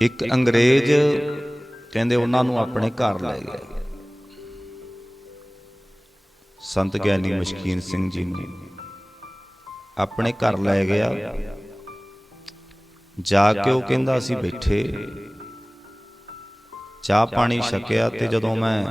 ਇੱਕ ਅੰਗਰੇਜ਼ ਕਹਿੰਦੇ ਉਹਨਾਂ ਨੂੰ ਆਪਣੇ ਘਰ ਲੈ ਗਏ ਸੰਤ ਗਿਆਨੀ ਮਸ਼ਕੀਨ ਸਿੰਘ ਜੀ ਨੂੰ ਆਪਣੇ ਘਰ ਲੈ ਗਿਆ। ਜਾ ਕੇ ਉਹ ਕਹਿੰਦਾ ਅਸੀਂ ਬੈਠੇ। ਚਾਹ ਪਾਣੀ ਛਕਿਆ ਤੇ ਜਦੋਂ ਮੈਂ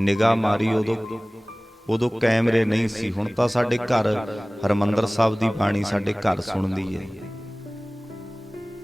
ਨਿਗਾਹ ਮਾਰੀ ਉਦੋਂ ਉਦੋਂ ਕੈਮਰੇ ਨਹੀਂ ਸੀ। ਹੁਣ ਤਾਂ ਸਾਡੇ ਘਰ ਹਰਮੰਦਰ ਸਾਹਿਬ ਦੀ ਬਾਣੀ ਸਾਡੇ ਘਰ ਸੁਣਦੀ ਹੈ।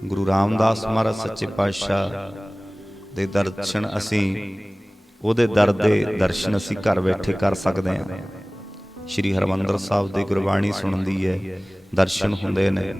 ਗੁਰੂ ਰਾਮਦਾਸ ਮਹਾਰਾਜ ਸੱਚੇ ਪਾਤਸ਼ਾਹ ਦੇ ਦਰਸ਼ਨ ਅਸੀਂ ਉਹਦੇ ਦਰ ਦੇ ਦਰਸ਼ਨ ਅਸੀਂ ਘਰ ਬੈਠੇ ਕਰ ਸਕਦੇ ਹਾਂ। ਸ਼੍ਰੀ ਹਰਮੰਦਰ ਸਾਹਿਬ ਦੀ ਗੁਰਬਾਣੀ ਸੁਣਦੀ ਹੈ, ਦਰਸ਼ਨ ਹੁੰਦੇ ਨੇ।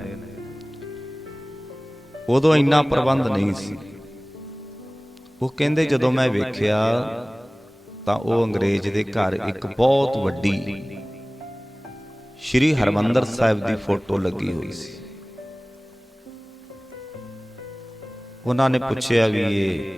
ਉਦੋਂ ਇੰਨਾ ਪ੍ਰਬੰਧ ਨਹੀਂ ਸੀ। ਉਹ ਕਹਿੰਦੇ ਜਦੋਂ ਮੈਂ ਵੇਖਿਆ ਤਾਂ ਉਹ ਅੰਗਰੇਜ਼ ਦੇ ਘਰ ਇੱਕ ਬਹੁਤ ਵੱਡੀ ਸ਼੍ਰੀ ਹਰਮੰਦਰ ਸਾਹਿਬ ਦੀ ਫੋਟੋ ਲੱਗੀ ਹੋਈ ਸੀ। ਉਹਨਾਂ ਨੇ ਪੁੱਛਿਆ ਵੀ ਇਹ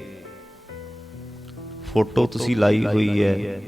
ਫੋਟੋ ਤੁਸੀਂ ਲਾਈ ਹੋਈ ਹੈ।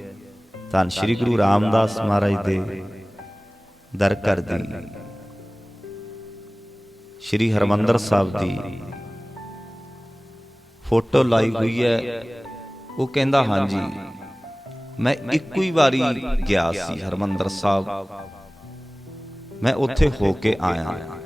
ਤਾਂ ਸ਼੍ਰੀ ਗੁਰੂ ਰਾਮਦਾਸ ਮਹਾਰਾਜ ਦੇ ਦਰ ਦੀ। ਸ਼੍ਰੀ ਹਰਮੰਦਰ ਸਾਹਿਬ ਦੀ ਫੋਟੋ ਲਾਈ ਹੋਈ ਹੈ। ਉਹ ਕਹਿੰਦਾ ਹਾਂਜੀ ਮੈਂ ਇੱਕੋ ਹੀ ਵਾਰੀ ਗਿਆ ਸੀ ਹਰਮੰਦਰ ਸਾਹਿਬ। ਮੈਂ ਉੱਥੇ ਹੋ ਕੇ ਆਇਆ।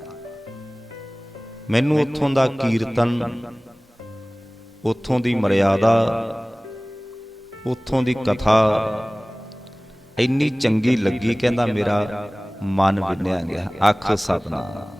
ਮੈਨੂੰ ਉੱਥੋਂ ਦਾ ਕੀਰਤਨ ਉੱਥੋਂ ਦੀ ਮਰਿਆਦਾ ਉੱਥੋਂ ਦੀ ਕਥਾ। ਇੰਨੀ ਚੰਗੀ ਲੱਗੀ ਕਹਿੰਦਾ ਮੇਰਾ ਮਨ ਵਿੰਨਿਆ ਗਿਆ। ਅੱਖ ਸਤਨਾਮ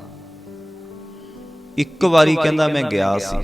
ਇੱਕ ਵਾਰੀ ਕਹਿੰਦਾ ਮੈਂ ਗਿਆ ਸੀ।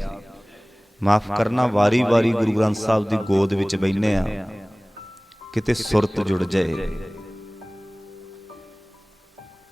ਮਾਫ ਕਰਨਾ ਵਾਰੀ-ਵਾਰੀ ਗੁਰੂ ਗ੍ਰੰਥ ਸਾਹਿਬ ਦੀ ਗੋਦ ਵਿੱਚ ਬੈਠਨੇ ਆ। ਕਿਤੇ ਸੁਰਤ ਜੁੜ ਜਾਏ।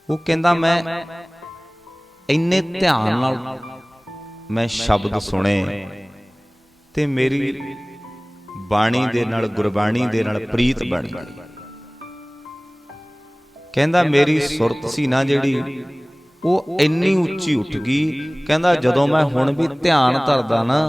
ਉਹ ਕਹਿੰਦਾ ਮੈਂ ਇੰਨੇ ਧਿਆਨ ਨਾਲ ਮੈਂ ਸ਼ਬਦ ਸੁਣੇ ਤੇ ਮੇਰੀ ਬਾਣੀ ਦੇ ਨਾਲ ਗੁਰਬਾਣੀ ਦੇ ਨਾਲ ਪ੍ਰੀਤ ਬਣ। ਗਈ ਕਹਿੰਦਾ ਮੇਰੀ ਸੁਰਤ ਸੀ ਨਾ ਜਿਹੜੀ ਉਹ ਇੰਨੀ ਉੱਚੀ ਉੱਠ ਗਈ। ਕਹਿੰਦਾ ਜਦੋਂ ਮੈਂ ਹੁਣ ਵੀ ਧਿਆਨ ਧਰਦਾ ਨਾ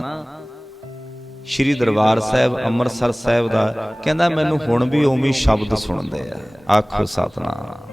ਸ਼੍ਰੀ ਦਰਬਾਰ ਸਾਹਿਬ ਅੰਮ੍ਰਿਤਸਰ ਸਾਹਿਬ ਦਾ ਕਹਿੰਦਾ ਮੈਨੂੰ ਹੁਣ ਵੀ ਉਵੇਂ ਸ਼ਬਦ ਸੁਣਦੇ ਆ। ਆਖੋ ਸਤਨਾਮ।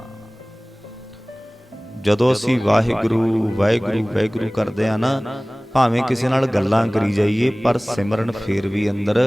ਜਦੋਂ ਅਸੀਂ ਵਾਹਿਗੁਰੂ ਵਾਹਿਗੁਰੂ ਵਾਹਿਗੁਰੂ ਕਰਦੇ ਆ ਨਾ ਭਾਵੇਂ ਕਿਸੇ ਨਾਲ ਗੱਲਾਂ ਕਰੀ ਜਾਈਏ ਪਰ ਸਿਮਰਨ ਫੇਰ ਵੀ ਅੰਦਰ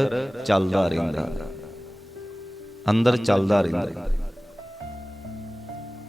ਚੱਲਦਾ ਰਹਿੰਦਾ। ਅੰਦਰ ਚੱਲਦਾ ਰਹਿੰਦਾ।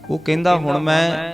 ਉਹ ਕਹਿੰਦਾ ਹੁਣ ਮੈਂ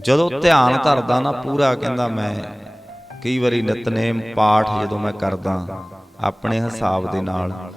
ਜਦੋਂ ਧਿਆਨ ਧਰਦਾ ਨਾ ਪੂਰਾ ਕਹਿੰਦਾ ਮੈਂ ਕਈ ਵਾਰੀ ਨਿਤਨੇਮ ਪਾਠ ਜਦੋਂ ਮੈਂ ਕਰਦਾ ਆਪਣੇ ਹਿਸਾਬ ਦੇ ਨਾਲ।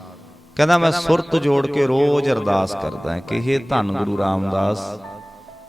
ਕਹਿੰਦਾ ਮੈਂ ਸੁਰਤ ਜੋੜ ਕੇ ਰੋਜ਼ ਅਰਦਾਸ ਕਰਦਾ ਕਿ ਇਹ ਧੰਨ ਗੁਰੂ ਰਾਮਦਾਸ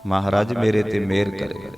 ਮਹਾਰਾਜ ਮੇਰੇ ਤੇ ਮਿਹਰ ਕਰੇ,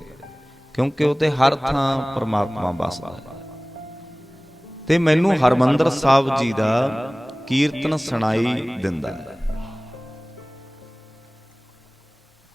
ਕਿਉਂਕਿ ਉਹ ਤੇ ਹਰ ਥਾਂ ਪਰਮਾਤਮਾ ਵਸਦਾ ਹੈ। ਤੇ ਮੈਨੂੰ ਹਰਮੰਦਰ ਸਾਹਿਬ ਜੀ ਦਾ ਕੀਰਤਨ ਸੁਣਾਈ ਦਿੰਦਾ ਹੈ।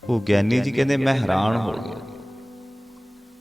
ਉਹ ਗਿਆਨੀ ਜੀ ਕਹਿੰਦੇ, ਮੈਂ ਹੈਰਾਨ ਹੋ ਗਿਆ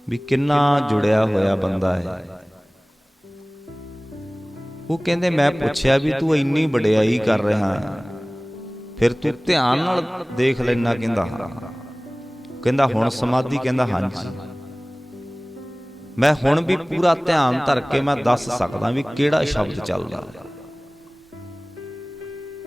ਵੀ ਕਿੰਨਾ ਜੁੜਿਆ ਹੋਇਆ ਬੰਦਾ ਹੈ। ਉਹ ਕਹਿੰਦੇ, ਮੈਂ ਪੁੱਛਿਆ ਵੀ ਤੂੰ ਇੰਨੀ ਵਡਿਆਈ ਕਰ ਰਿਹਾ ਫਿਰ ਤੂੰ ਧਿਆਨ ਨਾਲ ਦੇਖ ਲੈਣਾ ਕਹਿੰਦਾ, ਹਾਂ ਕਹਿੰਦਾ ਹੁਣ ਸਮਾਧੀ ਕਹਿੰਦਾ ਹਾਂਜੀ। ਮੈਂ ਹੁਣ ਵੀ ਪੂਰਾ ਧਿਆਨ ਧਰ ਕੇ ਮੈਂ ਦੱਸ ਸਕਦਾ ਵੀ ਕਿਹੜਾ ਸ਼ਬਦ ਚੱਲਦਾ।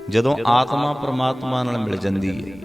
ਜਦੋਂ ਆਤਮਾ ਪ੍ਰਮਾਤਮਾ ਨਾਲ ਮਿਲ ਜਾਂਦੀ ਹੈ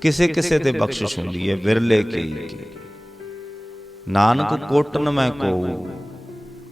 ਕਿਸੇ ਕਿਸੇ ਤੇ ਬਖਸ਼ਿਸ਼ ਹੁੰਦੀ ਹੈ ਵਿਰਲੇ ਕੀ ਨਾਨਕ ਕੋਟਨ ਮੈਂ ਕੋ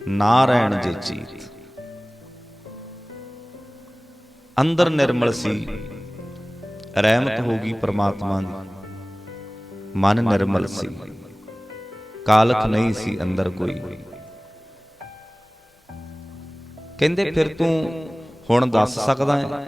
ਨਾਰਾਇਣ ਜੇ ਚੀਤ। ਅੰਦਰ ਨਿਰਮਲ ਸੀ ਰਹਿਮਤ ਹੋ ਗਈ ਪ੍ਰਮਾਤਮਾ ਦੀ। ਮਨ ਨਿਰਮਲ ਸੀ। ਕਾਲਖ ਨਹੀਂ ਸੀ ਅੰਦਰ ਕੋਈ। ਕਹਿੰਦੇ ਫਿਰ ਤੂੰ ਹੁਣ ਦੱਸ ਸਕਦਾ ਹੈ?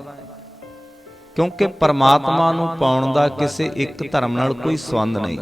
ਕਿਉਂਕਿ ਪਰਮਾਤਮਾ ਨੂੰ ਪਾਉਣ ਦਾ ਕਿਸੇ ਇੱਕ ਧਰਮ ਨਾਲ ਕੋਈ ਸੰਬੰਧ ਨਹੀਂ।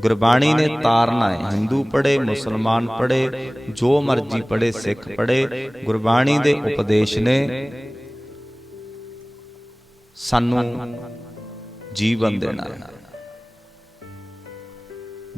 ਗੁਰਬਾਣੀ ਨੇ ਤਾਰਨਾ ਹੈ। ਹਿੰਦੂ ਪੜੇ ਮੁਸਲਮਾਨ ਪੜੇ ਜੋ ਮਰਜ਼ੀ ਪੜੇ ਸਿੱਖ ਪੜੇ ਗੁਰਬਾਣੀ ਦੇ ਉਪਦੇਸ਼ ਨੇ ਸਾਨੂੰ ਜੀਵਨ ਦੇਣਾ। ਹੈ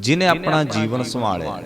ਜਿਨੇ ਆਪਣਾ ਜੀਵਨ ਸੰਭਾਲਿਆ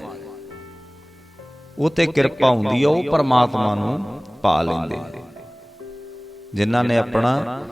ਉਹ ਤੇ ਕਿਰਪਾ ਹੁੰਦੀ ਹੈ ਉਹ ਪਰਮਾਤਮਾ ਨੂੰ ਪਾ ਲੈਂਦੇ ਜਿਨ੍ਹਾਂ ਨੇ ਆਪਣਾ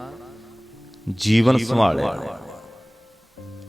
ਜੀਵਨ ਸੰਭਾਲਿਆ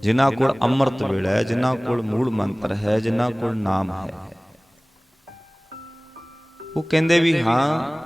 ਜਿਨ੍ਹਾਂ ਕੋਲ ਅੰਮ੍ਰਿਤ ਵੇਲਾ ਹੈ, ਜਿਨ੍ਹਾਂ ਕੋਲ ਮੂਲ ਮੰਤਰ ਹੈ, ਜਿਨ੍ਹਾਂ ਕੋਲ ਨਾਮ ਹੈ। ਉਹ ਕਹਿੰਦੇ ਵੀ, ਹਾਂ,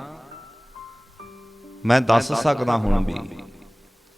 ਮੈਂ ਦੱਸ ਸਕਦਾ ਹੁਣ ਵੀ,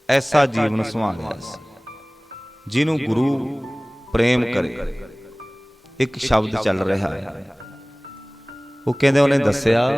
ਐਸਾ ਜੀਵਨ ਸੰਭਾਲਿਆ ਸੀ, ਜਿਹਨੂੰ ਗੁਰੂ ਪ੍ਰੇਮ ਕਰੇ। ਇੱਕ ਸ਼ਬਦ ਚੱਲ ਰਿਹਾ ਹੈ। ਉਹ ਕਹਿੰਦੇ ਉਹਨੇ ਦੱਸਿਆ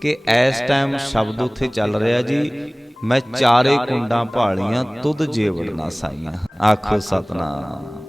ਕਿ ਇਸ ਟਾਈਮ ਸ਼ਬਦ ਉੱਥੇ ਚੱਲ ਰਿਹਾ ਜੀ, ਮੈਂ ਚਾਰੇ ਕੁੰਡਾਂ ਭਾਲੀਆਂ ਤੁਧ ਜੀਵੜ ਨਾ ਸਾਈਆਂ। ਆਖੋ ਸਤਨਾਮ।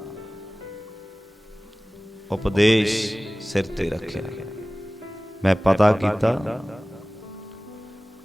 ਉਪਦੇਸ਼ ਸਿਰ ਤੇ ਰੱਖਿਆ। ਮੈਂ ਪਤਾ ਕੀਤਾ।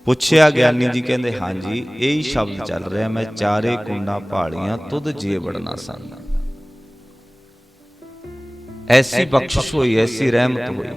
ਪੁੱਛਿਆ ਗਿਆਨੀ ਜੀ, ਕਹਿੰਦੇ, ਹਾਂਜੀ, ਇਹੀ ਸ਼ਬਦ ਚੱਲ ਰਿਹਾ, ਮੈਂ ਚਾਰੇ ਕੁੰਡਾਂ ਭਾਲੀਆਂ ਤੁਧ ਜੀਵੜ ਨਾ ਸਾਈਆਂ। ਐਸੀ ਬਖਸ਼ਿਸ਼ ਹੋਈ ਐਸੀ ਰਹਿਮਤ ਹੋਈ।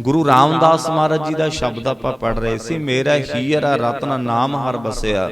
ਗੁਰੂ ਰਾਮਦਾਸ ਮਹਾਰਾਜ ਜੀ ਦਾ ਸ਼ਬਦ ਆਪਾਂ ਪੜ ਰਹੇ ਸੀ ਮੇਰਾ ਹੀਰਾ ਰਤਨ ਨਾਮ ਹਰ ਬਸਿਆ।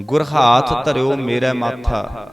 ਗੁਰ ਹਾਥ ਧਰਿਓ ਮੇਰਾ ਮਾਥਾ।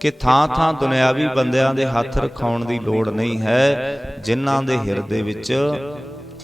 ਕਿ ਥਾਂ ਥਾਂ ਦੁਨਿਆਵੀ ਬੰਦਿਆਂ ਦੇ ਹੱਥ ਰਖਾਉਣ ਦੀ ਲੋੜ ਨਹੀਂ ਹੈ ਜਿਨ੍ਹਾਂ ਦੇ ਹਿਰਦੇ ਵਿੱਚ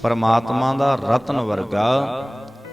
ਪਰਮਾਤਮਾ ਦਾ ਰਤਨ ਵਰਗਾ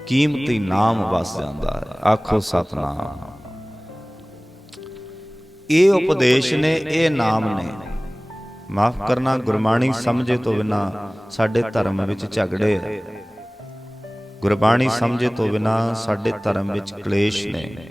ਕੀਮਤੀ ਨਾਮ ਵਸ ਜਾਂਦਾ ਹੈ। ਆਖੋ ਸਤਨਾਮ। ਇਹ ਉਪਦੇਸ਼ ਨੇ, ਇਹ ਨਾਮ ਨੇ। ਮਾਫ ਕਰਨਾ ਗੁਰਬਾਣੀ ਸਮਝੇ ਤੋਂ ਬਿਨਾ ਸਾਡੇ ਧਰਮ ਵਿੱਚ ਝਗੜੇ ਗੁਰਬਾਣੀ ਸਮਝੇ ਤੋਂ ਬਿਨਾ ਸਾਡੇ ਧਰਮ ਵਿੱਚ ਕਲੇਸ਼ ਨੇ।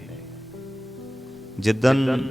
ਜਿੱਦਨ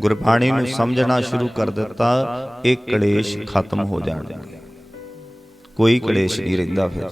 ਗੁਰਬਾਣੀ ਨੂੰ ਸਮਝਣਾ ਸ਼ੁਰੂ ਕਰ ਦਿੱਤਾ, ਇਹ ਕਲੇਸ਼ ਖਤਮ ਹੋ ਜਾਣਗੇ। ਕੋਈ ਕਲੇਸ਼ ਨਹੀਂ ਰਹਿੰਦਾ ਫਿਰ।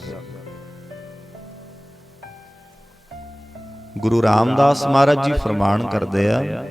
ਗੁਰੂ ਰਾਮਦਾਸ ਮਹਾਰਾਜ ਜੀ ਫਰਮਾਨ ਕਰਦੇ ਆ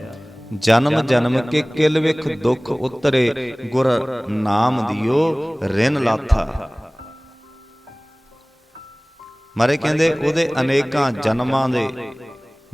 ਜਨਮ ਜਨਮ ਕੇ ਕਿਲ ਵਿਖ ਦੁਖ ਉਤਰੇ ਗੁਰ ਨਾਮ ਦਿਓ ਰਿਨ ਲਾਥਾ। ਮਾਰੇ ਕਹਿੰਦੇ ਉਹਦੇ ਅਨੇਕਾਂ ਜਨਮਾਂ ਦੇ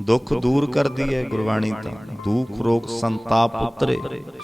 ਦੁੱਖ ਦੂਰ ਕਰਦੀ ਹੈ ਗੁਰਬਾਣੀ ਤਾਂ। ਦੁੱਖ ਰੋਗ ਸੰਤਾਪ ਉਤਰੇ।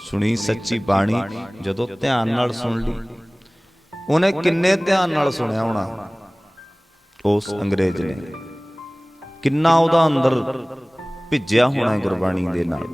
ਸੁਣੀ ਸੱਚੀ ਬਾਣੀ ਜਦੋਂ ਧਿਆਨ ਨਾਲ ਸੁਣ ਲਈ। ਉਹਨੇ ਕਿੰਨੇ ਧਿਆਨ ਨਾਲ ਸੁਣਿਆ ਹੋਣਾ? ਉਸ ਅੰਗਰੇਜ਼ ਨੇ। ਕਿੰਨਾ ਉਹਦਾ ਅੰਦਰ ਭਿੱਜਿਆ ਹੋਣਾ ਗੁਰਬਾਣੀ ਦੇ ਨਾਲ।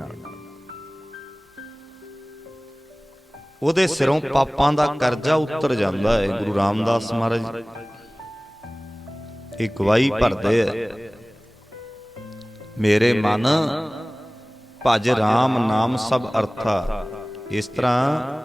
ਉਹਦੇ ਸਿਰੋਂ ਪਾਪਾਂ ਦਾ ਕਰਜ਼ਾ ਉਤਰ ਜਾਂਦਾ ਹੈ। ਗੁਰੂ ਰਾਮਦਾਸ ਮਹਾਰਾਜ ਇਹ ਗਵਾਹੀ ਭਰਦੇ ਆ। ਮੇਰੇ ਮਨ ਭਜ RAM ਨਾਮ ਸਭ ਅਰਥਾ। ਇਸ ਤਰ੍ਹਾਂ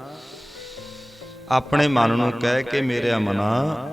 ਆਪਣੇ ਮਨ ਨੂੰ ਕਹਿ ਕੇ ਮੇਰੇ ਮਨਾ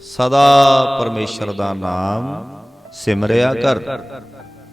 ਸਦਾ ਪਰਮੇਸ਼ਰ ਦਾ ਨਾਮ ਸਿਮਰਿਆ ਕਰ।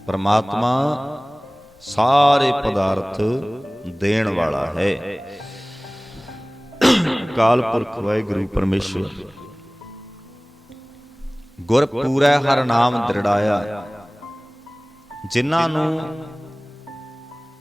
ਪਰਮਾਤਮਾ ਸਾਰੇ ਪਦਾਰਥ ਦੇਣ ਵਾਲਾ ਹੈ। ਕਾਲ ਪੁਰਖ ਵਾਹਿਗੁਰੂ ਪਰਮੇਸ਼ਵਰ। ਗੁਰ ਪੂਰੈ ਹਰ ਨਾਮ ਦ੍ਰਿੜਾਇਆ। ਜਿਨ੍ਹਾਂ ਨੂੰ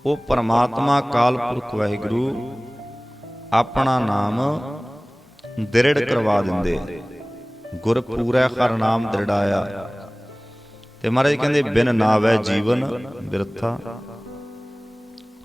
ਉਹ ਪਰਮਾਤਮਾ ਕਾਲ ਪੁਰਖ ਵਾਹਿਗੁਰੂ ਆਪਣਾ ਨਾਮ ਦ੍ਰਿੜ ਕਰਵਾ ਦਿੰਦੇ ਗੁਰ ਪੂਰੈ ਹਰ ਨਾਮ ਦ੍ਰਿੜਾਇਆ। ਤੇ ਮਹਾਰਾਜ ਕਹਿੰਦੇ, ਬਿਨ ਨਾਵੈ ਜੀਵਨ ਬਿਰਥਾ।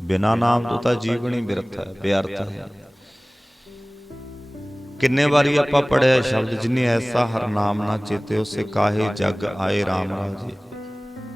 ਬਿਨਾ ਨਾਮ ਤੋਂ ਤਾਂ ਜੀਵਨ ਹੀ ਬਿਰਥਾ ਹੈ ਬੇਅਰਥ ਹੈ। ਕਿੰਨੇ ਵਾਰੀ ਆਪਾਂ ਪੜਿਆ ਸ਼ਬਦ, ਜਿਨੇ ਐਸਾ ਹਰ ਨਾ ਚੇਤੇ, ਉਸੇ ਕਾਹੇ ਜਗ ਆਏ RAM ਰਾਜੇ।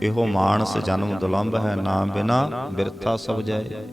ਇਹੋ ਮਾਨਸ ਜਨਮ ਦੁਲੰਭ ਹੈ, ਨਾਮ ਬਿਨਾ ਬਿਰਥਾ ਸਭ ਜਾਏ।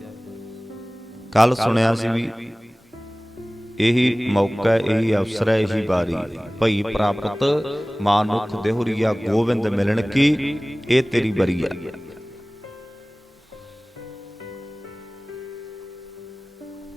ਕੱਲ ਸੁਣਿਆ ਸੀ ਵੀ ਇਹੀ ਮੌਕਾ ਇਹੀ ਅਵਸਰ ਹੈ, ਇਹੀ ਬਾਰੀ ਭਈ ਪ੍ਰਾਪਤ ਮਾਨੁਖ ਦੇਹੁਰੀਆ ਗੋਬਿੰਦ ਮਿਲਣ ਕੀ, ਇਹ ਤੇਰੀ ਬਰੀ ਹੈ।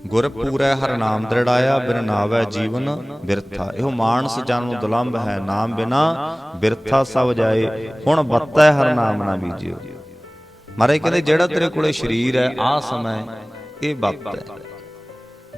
ਗੁਰ ਪੂਰੈ ਹਰ ਨਾਮ ਦ੍ਰਿੜਾਇਆ, ਬਿਨ ਨਾਵੈ ਜੀਵਨ ਬਿਰਥਾ। ਇਹੋ ਮਾਨਸ ਜਨਮ ਦੁਲੰਭ ਹੈ, ਨਾਮ ਬਿਨਾ ਬਿਰਥਾ ਸਭ ਜਾਏ। ਹੁਣ ਬੱਤੈ ਹਰ ਨਾਮ ਨਾ ਬੀਜਿਓ। ਮਾਰੇ ਕਹਿੰਦੇ, ਜਿਹੜਾ ਤੇਰੇ ਕੋਲੇ ਸਰੀਰ ਹੈ ਆ ਸਮਾਂ ਇਹ ਬੱਤ ਹੈ।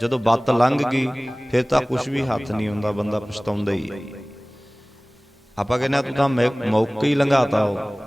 ਜਦੋਂ ਬੱਤ ਲੰਘ ਗਈ, ਫਿਰ ਤਾਂ ਕੁਝ ਵੀ ਹੱਥ ਨਹੀਂ ਹੁੰਦਾ, ਬੰਦਾ ਪਛਤਾਉਂਦਾ ਹੀ ਆਪਾਂ ਕਹਿੰਦੇ ਤੂੰ ਤਾਂ ਮੌਕਾ ਹੀ ਲੰਘਾਤਾ ਉਹ।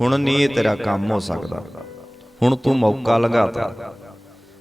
ਹੁਣ ਨਹੀਂ ਇਹ ਤੇਰਾ ਕੰਮ ਹੋ ਸਕਦਾ। ਹੁਣ ਤੂੰ ਮੌਕਾ ਲੰਘਾਤਾ।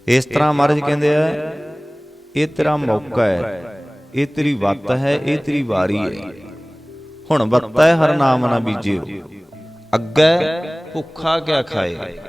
ਇਸ ਤਰ੍ਹਾਂ ਮਹਾਰਾਜ ਕਹਿੰਦੇ ਆ ਇਹ ਤੇਰਾ ਮੌਕਾ ਹੈ। ਇਹ ਤੇਰੀ ਵੱਤ ਹੈ ਇਹ ਤੇਰੀ ਵਾਰੀ ਹੈ। ਹੁਣ ਵੱਤਾ ਹੈ ਹਰ ਨਾਮ ਨਾ ਬੀਜਿਓ। ਅੱਗੇ ਭੁੱਖਾ ਕਿਆ ਖਾਏ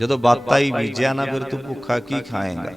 ਜਦੋਂ ਬਾਤਾ ਹੀ ਬੀਜਿਆ ਨਾ ਫਿਰ ਤੂੰ ਭੁੱਖਾ ਕੀ ਖਾਏਗਾ?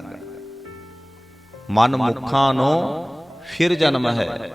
ਮਨ ਮੁਖਾਂ ਨੂੰ ਫਿਰ ਜਨਮ ਹੈ।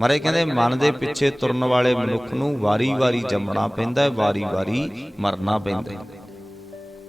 ਮਰੇ ਕਹਿੰਦੇ ਮਨ ਦੇ ਪਿੱਛੇ ਤੁਰਨ ਵਾਲੇ ਮਨੁੱਖ ਨੂੰ ਵਾਰੀ-ਵਾਰੀ ਜੰਮਣਾ ਪੈਂਦਾ ਹੈ ਵਾਰੀ-ਵਾਰੀ ਮਰਨਾ ਪੈਂਦਾ ਹੈ।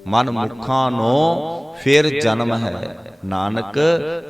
ਮਨ ਮੁਖਾਂ ਨੂੰ ਫਿਰ ਜਨਮ ਹੈ, ਨਾਨਕ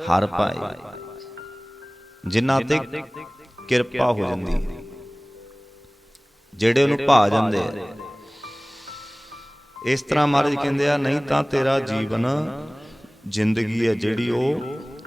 ਹਰ ਪਾਏ। ਜਿਨ੍ਹਾਂ ਤੇ ਕਿਰਪਾ ਹੋ ਜਾਂਦੀ ਹੈ, ਜਿਹੜੇ ਉਹਨੂੰ ਭਾ ਜਾਂਦੇ ਆ। ਇਸ ਤਰ੍ਹਾਂ ਮਹਾਰਾਜ ਕਹਿੰਦੇ ਆ, ਨਹੀਂ ਤਾਂ ਤੇਰਾ ਜੀਵਨ ਜ਼ਿੰਦਗੀ ਹੈ ਜਿਹੜੀ ਉਹ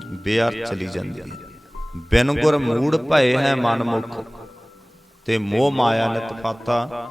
ਬੇਅਰਥ ਚਲੀ ਜਾਂਦੀ ਹੈ। ਬਿਨ ਗੁਰ ਮੂੜ ਭਏ ਹੈ ਮਨ ਮੁਖ, ਤੇ ਮੋਹ ਮਾਇਆ ਨਿਤ ਫਾਤਾ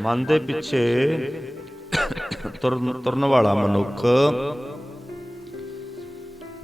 ਮਨ ਦੇ ਪਿੱਛੇ ਤੁਰਨ ਤੁਰਨ ਵਾਲਾ ਮਨੁੱਖ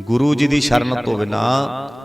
ਗੁਰੂ ਜੀ ਦੀ ਸ਼ਰਨ ਤੋਂ ਬਿਨਾ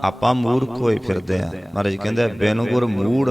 ਆਪਾਂ ਮੂਰਖ ਹੋਏ ਫਿਰਦੇ ਆ ਮਹਾਰਾਜ ਕਹਿੰਦੇ ਬਿਨ ਗੁਰ ਮੂੜ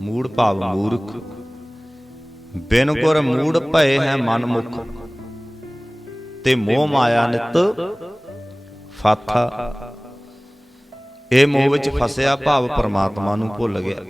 ਮੂੜ ਭਾਵ ਮੂਰਖ। ਬਿਨ ਗੁਰ ਮੂੜ ਭਏ ਹੈ ਮਨ ਮੁਖ ਤੇ ਮੋਹ ਮਾਇਆ ਨਿਤ ਫਾਥਾ। ਇਹ ਮੋਹ ਵਿੱਚ ਫਸਿਆ ਭਾਵ ਪਰਮਾਤਮਾ ਨੂੰ ਭੁੱਲ ਗਿਆ।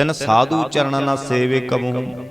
ਤਿਨ ਸਾਧੂ ਚਰਨਾਂ ਨਾ ਸੇਵੇ ਕਬਹੂ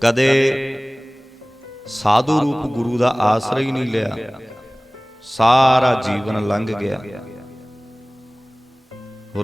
ਕਦੇ ਸਾਧੂ ਰੂਪ ਗੁਰੂ ਦਾ ਆਸਰਾ ਹੀ ਨਹੀਂ ਲਿਆ। ਸਾਰਾ ਜੀਵਨ ਲੰਘ ਗਿਆ।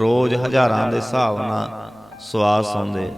ਰੋਜ਼ ਹਜ਼ਾਰਾਂ ਦੇ ਹਿਸਾਬ ਨਾਲ ਸਵਾਸ ਆਉਂਦੇ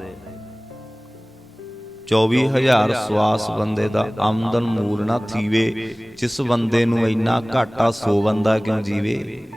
24000 ਸਵਾਸ ਬੰਦੇ ਦਾ ਆਮਦਨ ਮੂਲ ਨਾ ਥੀਵੇ। ਜਿਸ ਬੰਦੇ ਨੂੰ ਇੰਨਾ ਘਾਟਾ ਸੋ ਬੰਦਾ ਕਿਉਂ ਜੀਵੇ?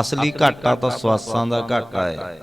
ਅਸਲੀ ਘਾਟਾ ਤਾਂ ਸਵਾਸਾਂ ਦਾ ਘਾਟਾ ਹੈ।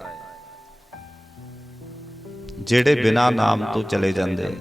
ਜਿਹੜੇ ਬਿਨਾ ਨਾਮ ਤੋਂ ਚਲੇ ਜਾਂਦੇ।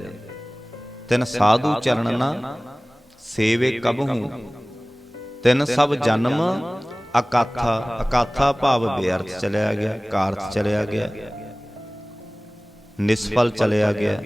ਤਿਨ ਸਾਧੂ ਚਰਨ ਨਾ, ਸੇਵੇ ਕਬਹੂ ਤਿਨ ਸਭ ਜਨਮ, ਅਕਾਥਾ ਅਕਾਥਾ ਭਾਵ ਬੇਅਰਥ ਚਲਿਆ ਗਿਆ, ਕਾਰਥ ਚਲਿਆ ਗਿਆ। ਨਿਸਫਲ ਚਲਿਆ ਗਿਆ।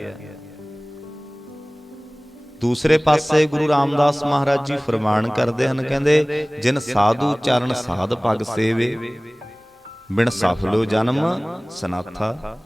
ਦੂਸਰੇ ਪਾਸੇ ਗੁਰੂ ਰਾਮਦਾਸ ਮਹਾਰਾਜ ਜੀ ਫਰਮਾਨ ਕਰਦੇ ਹਨ, ਕਹਿੰਦੇ, ਜਿਨ ਸਾਧੂ ਚਰਨ ਸਾਧ ਪਗ ਸੇਵੇ, ਬਿਨ ਸਫਲੋ ਜਨਮ ਸਨਾਥਾ।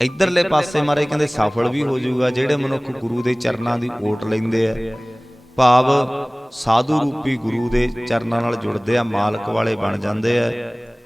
ਇਧਰਲੇ ਪਾਸੇ ਮਾਰੇ ਕਹਿੰਦੇ ਸਫਲ ਵੀ ਹੋ ਜਾਊਗਾ ਜਿਹੜੇ ਮਨੁੱਖ ਗੁਰੂ ਦੇ ਚਰਨਾਂ ਦੀ ਓਟ ਲੈਂਦੇ ਆ। ਭਾਵ ਸਾਧੂ ਰੂਪੀ ਗੁਰੂ ਦੇ ਚਰਨਾਂ ਨਾਲ ਜੁੜਦੇ ਆ ਮਾਲਕ ਵਾਲੇ ਬਣ ਜਾਂਦੇ ਆ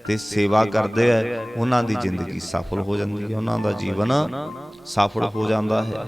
ਤੇ ਸੇਵਾ ਕਰਦੇ ਆ ਉਹਨਾਂ ਦੀ ਜ਼ਿੰਦਗੀ ਸਫਲ ਹੋ ਜਾਂਦੀ ਹੈ ਉਹਨਾਂ ਦਾ ਜੀਵਨ ਸਫਲ ਹੋ ਜਾਂਦਾ ਹੈ।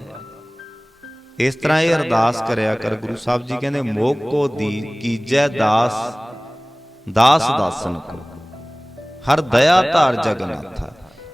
ਇਸ ਤਰ੍ਹਾਂ ਇਹ ਅਰਦਾਸ ਕਰਿਆ ਕਰ ਗੁਰੂ ਸਾਹਿਬ ਜੀ ਕਹਿੰਦੇ ਮੋਹ ਕੋ ਦੀ ਕੀਜੈ ਦਾਸ ਦਾਸ ਦਾਸਨ ਕੋ ਹਰ ਦਇਆ ਧਾਰ ਜਗਨਾਥਾ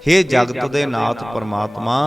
ਹੇ ਜਗਤ ਦੇ ਨਾਥ ਪਰਮਾਤਮਾ,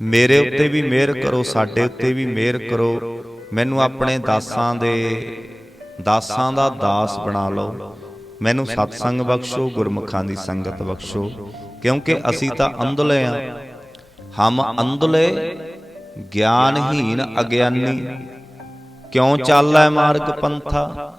ਮੇਰੇ ਉੱਤੇ ਵੀ ਮਿਹਰ ਕਰੋ, ਸਾਡੇ ਉੱਤੇ ਵੀ ਮਿਹਰ ਕਰੋ। ਮੈਨੂੰ ਆਪਣੇ ਦਾਸਾਂ ਦੇ, ਦਾਸਾਂ ਦਾ ਦਾਸ ਬਣਾ ਲਓ। ਮੈਨੂੰ ਸਤਸੰਗ ਬਖਸ਼ੋ, ਗੁਰਮੁਖਾਂ ਦੀ ਸੰਗਤ ਬਖਸ਼ੋ। ਕਿਉਂਕਿ ਅਸੀਂ ਤਾਂ ਅੰਧਲੇ ਆ। ਹਮ ਅੰਧਲੇ ਗਿਆਨਹੀਨ ਅਗਿਆਨੀ। ਕਿਉਂ ਚੱਲੈ ਮਾਰਗ ਪੰਥਾ?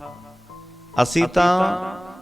ਅਸੀਂ ਤਾਂ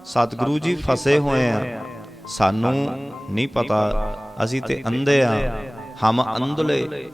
ਸਤਿਗੁਰੂ ਜੀ ਫਸੇ ਹੋਏ ਆ। ਸਾਨੂੰ ਨਹੀਂ ਪਤਾ ਅਸੀਂ ਤੇ ਅੰਧੇ ਆ ਹਮ ਅੰਧਲੇ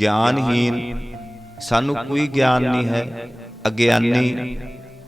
ਗਿਆਨਹੀਨ ਸਾਨੂੰ ਕੋਈ ਗਿਆਨ ਨਹੀਂ ਹੈ ਅਗਿਆਨੀ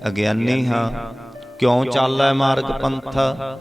ਅਗਿਆਨੀ ਹਾਂ। ਕਿਉਂ ਚੱਲੈ ਮਾਰਗ ਪੰਥਾ?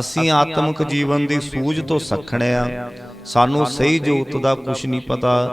ਅਸੀਂ ਆਤਮਿਕ ਜੀਵਨ ਦੀ ਸੂਝ ਤੋਂ ਸਖਣੇ ਆ। ਸਾਨੂੰ ਸਹੀ ਜੋਤ ਦਾ ਕੁਝ ਨਹੀਂ ਪਤਾ।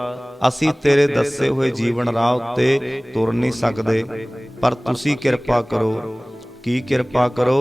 ਅਸੀਂ ਤੇਰੇ ਦੱਸੇ ਹੋਏ ਜੀਵਨ ਰਾਹ ਉੱਤੇ ਤੁਰ ਨਹੀਂ ਸਕਦੇ। ਪਰ ਤੁਸੀਂ ਕਿਰਪਾ ਕਰੋ। ਕੀ ਕਿਰਪਾ ਕਰੋ?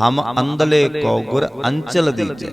ਹਮ ਅੰਦਲੇ ਕੋ ਗੁਰ ਅੰਚਲ ਦੀਜੈ।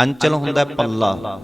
ਅੰਚਲ ਹੁੰਦਾ ਪੱਲਾ।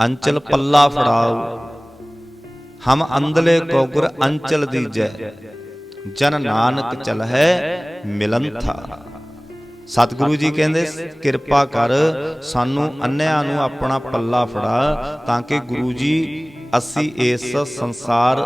ਅੰਚਲ ਪੱਲਾ ਫੜਾਓ। ਹਮ ਅੰਧਲੇ ਕੋ ਗੁਰ ਅੰਚਲ ਦੀਜੈ। ਜਨ ਨਾਨਕ ਚਲ ਹੈ ਮਿਲੰਥਾ ਸਤਿਗੁਰੂ ਜੀ ਕਹਿੰਦੇ, ਕਿਰਪਾ ਕਰ, ਸਾਨੂੰ ਅੰਨਿਆਂ ਨੂੰ ਆਪਣਾ ਪੱਲਾ ਫੜਾ, ਤਾਂ ਕਿ ਗੁਰੂ ਜੀ ਅਸੀਂ ਇਸ ਸੰਸਾਰ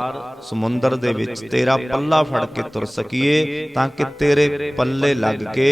ਸਮੁੰਦਰ ਦੇ ਵਿੱਚ ਤੇਰਾ ਪੱਲਾ ਫੜ ਕੇ ਤੁਰ ਸਕੀਏ ਤਾਂ ਕਿ ਤੇਰੇ ਪੱਲੇ ਲੱਗ ਕੇ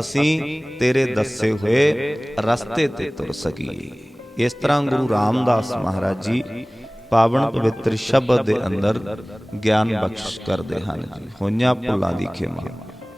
ਅਸੀਂ ਤੇਰੇ ਦੱਸੇ ਹੋਏ ਰਸਤੇ ਤੇ ਤੁਰ ਸਕੀਏ। ਇਸ ਤਰ੍ਹਾਂ ਗੁਰੂ ਰਾਮਦਾਸ ਮਹਾਰਾਜ ਜੀ ਪਾਵਨ ਪਵਿੱਤਰ ਸ਼ਬਦ ਦੇ ਅੰਦਰ ਗਿਆਨ ਬਖਸ਼ ਕਰਦੇ ਹਨ। ਹੋਈਆਂ ਭੁੱਲਾਂ ਦੀ ਖਿਮਾ।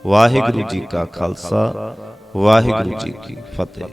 ਵਾਹਿਗੁਰੂ ਜੀ ਕਾ ਖਾਲਸਾ, ਵਾਹਿਗੁਰੂ ਜੀ ਕੀ ਫਤਿਹ।